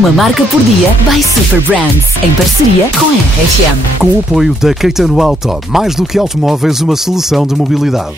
Uma marca por dia by Super Brands, em parceria com a RFM. Com o apoio da Caetano Auto, mais do que automóveis, uma solução de mobilidade.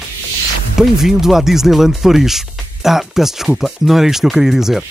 Bem-vindo à Disneyland Paris. Ah, peço desculpa, não era isto que eu queria dizer.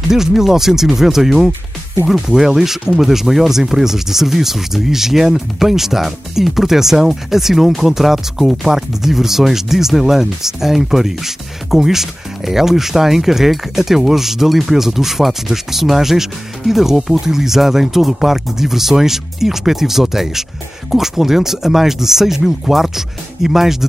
Desde 1991, o Grupo Elis, uma das maiores empresas de serviços de higiene, bem-estar e proteção, assinou um contrato com o Parque de Diversões Disneyland, em Paris. Com isto, a Elis está encarregue até hoje da limpeza dos fatos das personagens e da roupa utilizada em todo o parque de diversões e respectivos hotéis, correspondente a mais de 6 mil quartos e mais de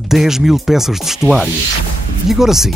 10 mil peças de vestuário. E agora sim,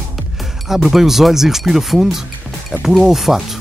abre bem os olhos e respira fundo, apura o olfato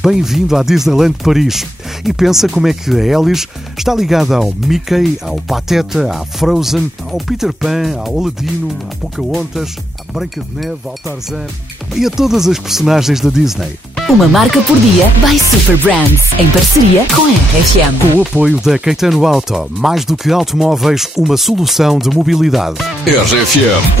bem-vindo à Disneyland Paris. E pensa como é que a Elis está ligada ao Mickey, ao Pateta, à Frozen, ao Peter Pan, ao Aladino, à Pocahontas, à Branca de Neve, ao Tarzan e a todas as personagens da Disney. Uma marca por dia by Super Brands, em parceria com a RFM. Com o apoio da Caetano Auto, mais do que automóveis, uma solução de mobilidade. RFM,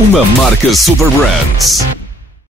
uma marca Super Brands.